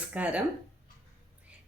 നമസ്കാരം.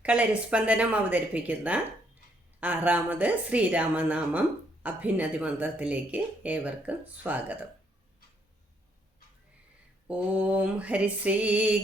കളരിസ്പന്ദനം അവതരിപ്പിക്കുന്ന ആറാമത് ശ്രീരാമനാമം അഭ്യുന്നതി മന്ത്രത്തിലേക്ക് ഏവർക്കും സ്വാഗതം. ഓം ഹരിശ്രീ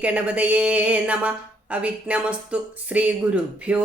ഗണപതയേ നമ. അവിഘ്നമസ്തു ശ്രീ ഗുരുഭ്യോ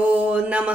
നമ.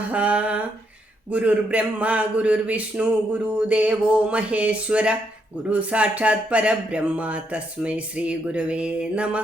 ഗുരുർബ്രഹ്മ ഗുരുർവിഷ്ണു ഗുരുദേവോ മഹേശ്വര ഗുരു സാക്ഷാത് പരബ്രഹ്മ തസ്മൈ ശ്രീ ഗുരുവേ നമ.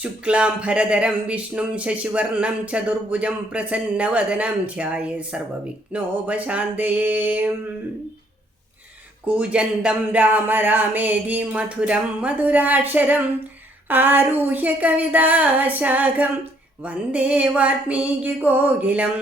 ശുക്ലാം ഭരതരം വിഷ്ണും ശശിവർണം ചതുർഭുജം പ്രസന്നവദനം ധ്യായേ സർവവിഘ്നോപശാന്തയേ. കൂജന്തം രാമ രാമേധി മധുരം മധുരാക്ഷരം ആരൂഹ്യ കവിതാശാഖം വന്ദേ വാത്മീകി കോകിലം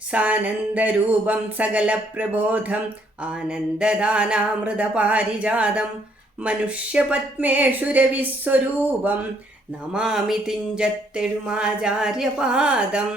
സാനന്ദരൂപം സകലപ്രബോധം ആനന്ദദാനാമൃതപാരിജാതം മനുഷ്യപത്മേഷു രവിസ്വരൂപം നമാമി തിഞ്ചത്തെഴുമാചാര്യപാദം.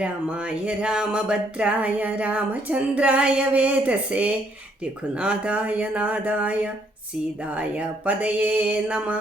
രാമായ രാമഭദ്രായ രാമചന്ദ്രായ വേദസേ രഘുനാഥായ നാഥായ സീതായ പദയേ നമ.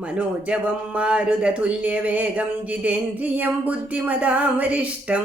മനോജവം മാരുതതുല്യവേഗം ജിതേന്ദ്രിയം ബുദ്ധിമതാം വരിഷ്ടം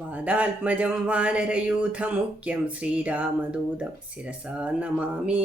വാദാത്മജം വാനരയൂഥമുഖ്യം ശ്രീരാമദൂതം ശിരസാ നമാമി.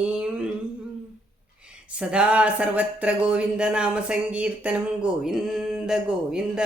സദാ സർവത്ര ഗോവിന്ദനാമസങ്കീർത്തനം ഗോവിന്ദ ഗോവിന്ദ.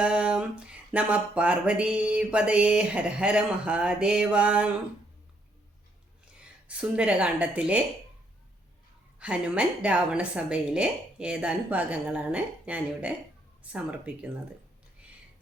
നമ പാർവതീപദയേ ഹര ഹര മഹാദേവ. സുന്ദരകാന്ഡത്തിലെ ഹനുമൻ രാവണസഭയിലെ ഏതാനും ഭാഗങ്ങളാണ് ഞാനിവിടെ സമർപ്പിക്കുന്നത്.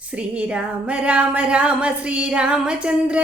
ശ്രീരാമ രാമ രാമ ശ്രീരാമചന്ദ്ര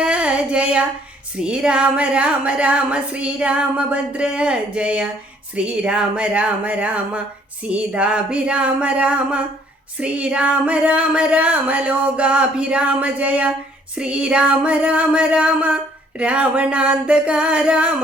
ജയ. ശ്രീരാമ രാമ രാമ ശ്രീരാമഭദ്ര ജയ. ശ്രീരാമ രാമ രാമ സീതാഭിരാമ രാമ. ശ്രീരാമ രാമ രാമ ലോകാഭിരാമ ജയ. ശ്രീരാമ രാമ രാമ രാവണാന്തക രാമ.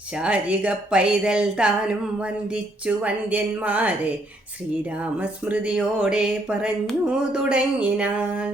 ശാരിക പൈതൽ താനും വന്ദിച്ചു വന്ദ്യന്മാരെ ശ്രീരാമസ്മൃതിയോടെ പറഞ്ഞു തുടങ്ങിനാൽ.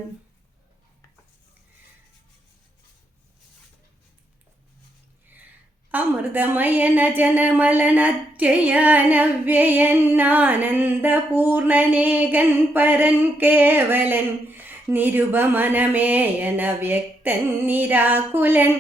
അമൃതമയന ജനമലനത്യയാനവ്യയന്നാനന്ദപൂർണനേകൻ പരൻ കേവലൻ നിരുപമനമേയന വ്യക്തൻ നിരാകുലൻ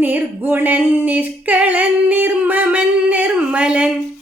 നിർഗുണൻ നിഷ്കളൻ നിർമ്മമൻ നിർമ്മലൻ.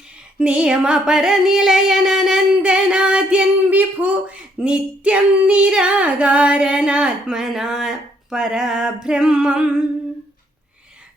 നിയമപരനിലയനനന്ദനാദ്യൻ വിഭു. നിത്യം നിരാകാരനാത്മനാ പരബ്രഹ്മം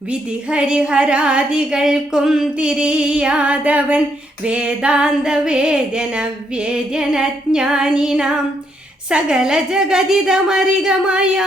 വിധിഹരിഹരാദികൾക്കും തിരിയാതവൻ. വേദാന്ത വേദന വേദനജ്ഞാനിനാം സകല ജഗതിതമറികമായ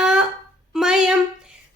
മയം.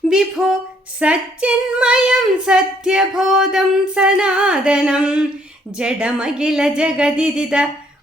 വിഭോ സച്ചിന്മയം സത്യബോധം സനാതനം. ജഡമഖില ജഗതിരിത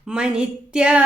മനിത്യമറീഗനി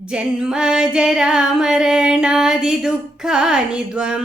ജന്മജരാമരണാദി ദുഃഖാനി ദ്വം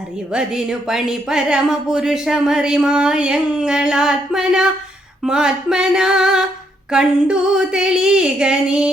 അറിവതിനു പണി പരമപുരുഷമറിമായങ്ങളാത്മന മാത്മന കണ്ടു തെളീകനീ.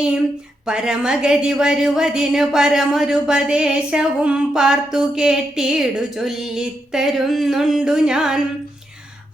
പരമഗതി വരുവതിനു പരമൊരുപദേശവും പാർത്തു കേട്ടിടു ചൊല്ലിത്തരുന്നുണ്ടു ഞാൻ.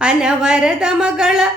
അനവരതമകള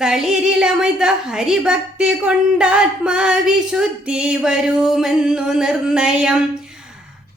തളിരിലമിത ഹരിഭക്തി കൊണ്ടാത്മാവിശുദ്ധി വരുമെന്നു നിർണയം.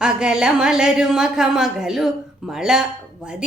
അകലമലരുമഖമകലു മള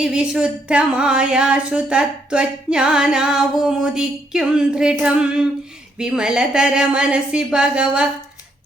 വിശുദ്ധമായാശു തത്വജ്ഞാനാവുമുദിക്കും ദൃഢം. വിമലതര മനസി ഭഗവ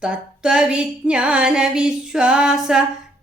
തത്വവിജ്ഞാന വിശ്വാസ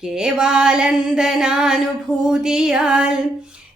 കേവാലന്തനാനുഭൂതിയാൽ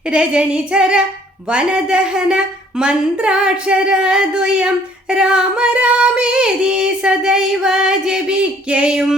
രജനിചര വനദഹന മന്ത്രാക്ഷരദ്വയം രാമരാമേരി സദൈവ ജപിക്കയും.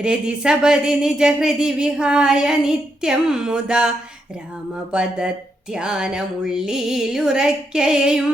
രതിസപതി നിജഹൃതി വിഹായ നിത്യം മുതാ രാമപദധ്യാനമുള്ളിലുറയ്ക്കയും.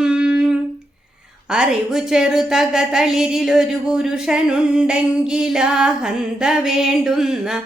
അറിവു ചെറുതക തളിരിലൊരു പുരുഷനുണ്ടെങ്കിലാഹന്ത വേണ്ടുന്ന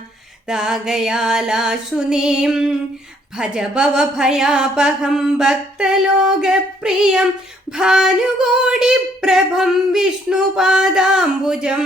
താകയാലാശുനീം ഭജഭവ ഭയാപഹം ഭക്തലോകപ്രിയം ഭാനുകോടി പ്രഭം വിഷ്ണുപാദാംബുജം.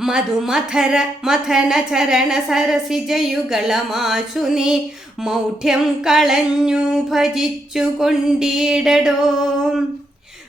മധുമഥര മഥന ചരണ സരസിജയുകളമാശു നീ മൗഢ്യം കളഞ്ഞു ഭജിച്ചു കൊണ്ടിടടോ.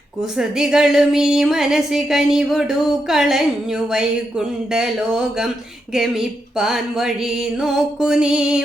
കുസൃതികളും ഈ മനസ്സി കനിവൊടു കളഞ്ഞു വൈകുണ്ഠലോകം ഗമിപ്പാൻ വഴി നോക്കു നീ.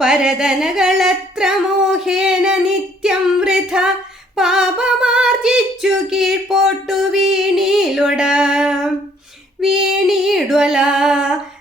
പരതനകളത്ര മോഹേന നിത്യം വൃഥ പാപമാർജിച്ചു കീഴ്പോട്ടു വീണീലൊട. വീണീടുവല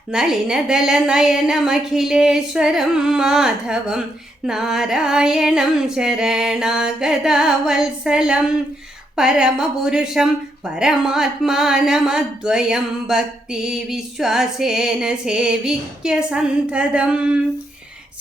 നളിനദല നയനമഖിലേശ്വരം മാധവം. നാരായണം ശരണാഗതാവത്സലം. പരമപുരുഷം പരമാത്മാനമദ്വയം ഭക്തി വിശ്വാസേന സേവിക്യ സന്തതം.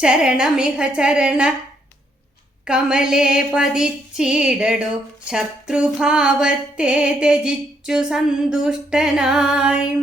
ശരണമിഹ ചരണ കമലേ പതിച്ചിടടോ. ശത്രുഭാവത്തെ ത്യജിച്ചു സന്തുഷ്ടനായി.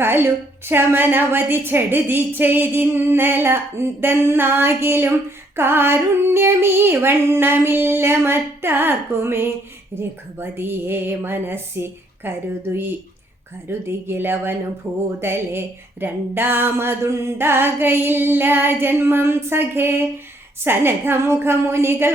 കലു ക്ഷമനവധി ചെടുതി ചെയ്തിന്നലെന്നാകിലും കാരുണ്യമീ വണ്ണമില്ല മറ്റാർക്കുമേ. രഘുപതിയെ മനസ്സി കരുതുയി. കരുതികിലവനു ഭൂതലെ രണ്ടാമതുണ്ടാകയില്ല ജന്മം സഖേ. സനഘമുഖമുനികൾ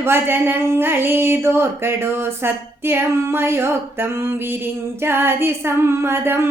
വചനങ്ങളീതോർക്കടോ സത്യം മയോക്തം വിരിഞ്ചാതി സമ്മതം.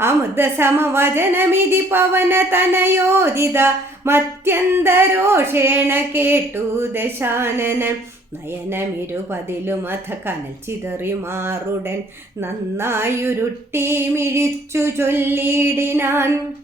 അമൃത സമവചനമിതി പവന തനയോദിത മത്യന്തരോഷേണ കേട്ടു ദശാനനൻ നയനമിരുപതിലുമഥ കനൽ ചിതറി മാറുടൻ നന്നായുരുട്ടി മിഴിച്ചു ചൊല്ലിയിടിനാൻ.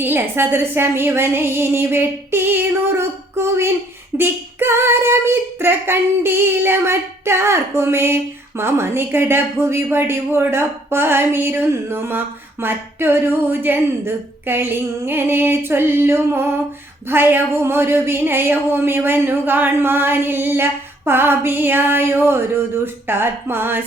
തിലസദൃശമിവനെ ഇനി വെട്ടി നുറുക്കുവിൻ. ധിക്കാരമിത്ര കണ്ടീല മറ്റാർക്കുമേ? മമ നികടഭുവി വടിവോടൊപ്പമിരുന്നു മ. മറ്റൊരു ജന്തുക്കളിങ്ങനെ ചൊല്ലുമോ? ഭയവും ഒരു വിനയവും ഇവനു കാൺമാനില്ല പാപിയായോരു ദുഷ്ടാത്മാ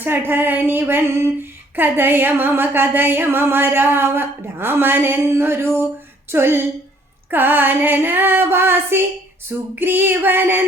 ഷഠനിവൻ കഥയ മമ കഥയ മമ രാവ രാമനെന്നൊരു ചൊൽ. കാനനവാസി സുഗ്രീവനെന്നാരടോ?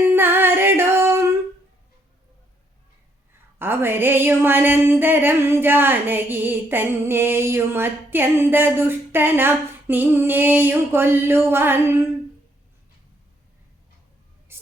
അവരെയും അനന്തരം ജാനകി തന്നെയും അത്യന്ത ദുഷ്ടനാം നിന്നെയും കൊല്ലുവാൻ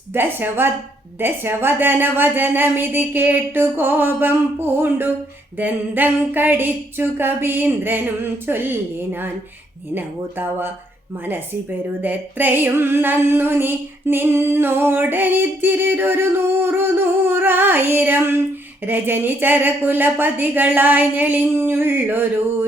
ദശവ ദശവദന വചനമിത് കേട്ടു കോപം പൂണ്ടു. ദന്തം കടിച്ചു കവീന്ദ്രനും ചൊല്ലിനാൻ നിനവു തവ. മനസ്സി പെരുതെത്രയും നന്നു നീ. നിന്നോടനിത്തിരിരൊരു നൂറു നൂറായിരം. രജനി ചരകുലപതികളായി ഞെളിഞ്ഞുള്ളൊരു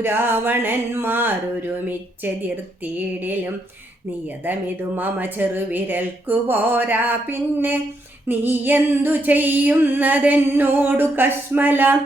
രാവണന്മാരൊരുമിച്ചെതിർത്തിയിടിലും നിയതമിതു മമ ചെറുവിരൽക്കു പോരാ പിന്നെ നീ എന്തു ചെയ്യുന്നതെന്നോടു കശ്മല.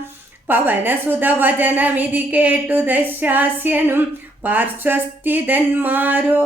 പവനസുതവചനമിതി കേട്ടു ദശാസ്യനും പാർശ്വസ്ഥിതന്മാരോ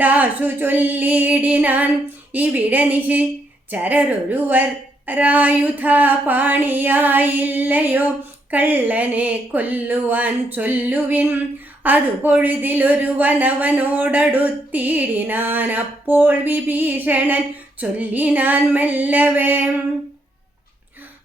ഡാശു ചൊല്ലിയിടിനാൻ. ഇവിടെ നിശി ചരരൊരുവർ രായുധ പാണിയായില്ലയോ? കള്ളനെ കൊല്ലുവാൻ ചൊല്ലുവിൻ. അത് പൊഴുതിലൊരു വനവനോടടുത്തിടിനാൻ അപ്പോൾ വിഭീഷണൻ ചൊല്ലിനാൻ മെല്ലവേ.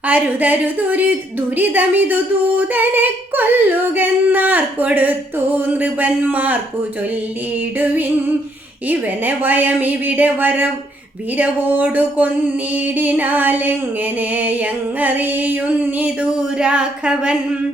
അരുതരുതുരി ദുരിതമിതു ദൂതനെ കൊല്ലുകെന്നാർ കൊടുത്തു നൃപന്മാർക്കു ചൊല്ലിടുവിൻ. ഇവനെ വയം ഇവിടെ വരം വിരവോടു കൊന്നിടിനാലെങ്ങനെയങ്ങറിയുന്നിതു രാഘവൻ?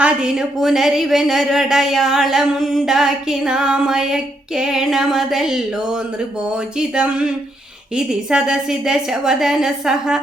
അതിനു പുനരിവനൊരടയാളമുണ്ടാക്കി നാമയക്കേണമതല്ലോ നൃപോചിതം ഇതി സദസി ദശവദന സഹ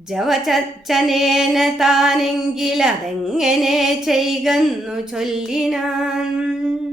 ജവചനേന താനെങ്കിലതെങ്ങനെ ചെയ്കന്നു ചൊല്ലിനാൻ.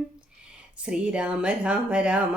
ശ്രീരാമ രാമ രാമ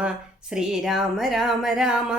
ശ്രീരാമ രാമ രാമ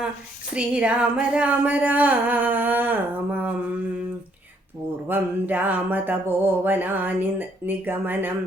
ശ്രീരാമ രാമ രാമം. പൂർവം രാമതപോവനാനി നിഗമനം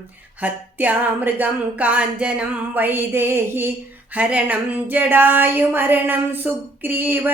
ഹത്യാമൃഗം കാഞ്ചനം വൈദേഹി ഹരണം ജടായുമരണം സുഗ്രീവസംഭാഷണം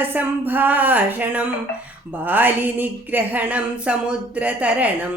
ബാലിനിഗ്രഹണം സമുദ്രതരണം.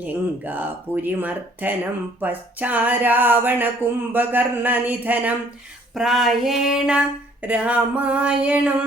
ലങ്കാപുരിമർദ്ദനം പശ്ചാരാവണ കുംഭകർണനിധനം പ്രായേണ രാമായണം.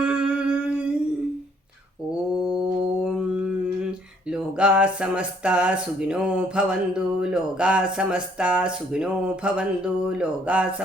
ഓം. ലോകാ സമസ്ത ഭവന്തു ലോകാ ഭവന്തു ലോകാ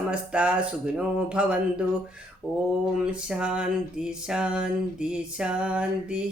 ഭവന്തു. ഓം ശാന്തി ശാന്തി ശാന്തി